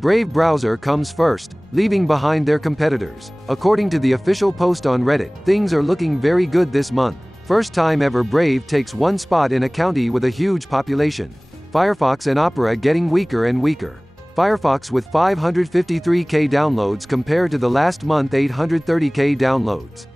Brave browser comes first, leaving behind their competitors. According to the official post on Reddit, things are looking very good this month. First time ever Brave takes one spot in a county with a huge population. Firefox and Opera getting weaker and weaker. Firefox with 553k downloads compared to the last month 830k downloads.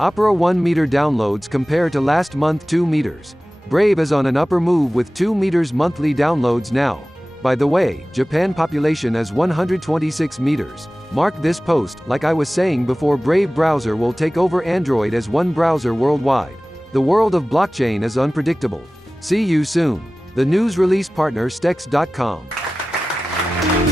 Opera 1 meter downloads compare to last month 2 meters. Brave is on an upper move with 2 meters monthly downloads now. By the way, Japan population is 126 meters. Mark this post, like I was saying before Brave browser will take over Android as one browser worldwide. The world of blockchain is unpredictable. See you soon. The news release partner Stex.com.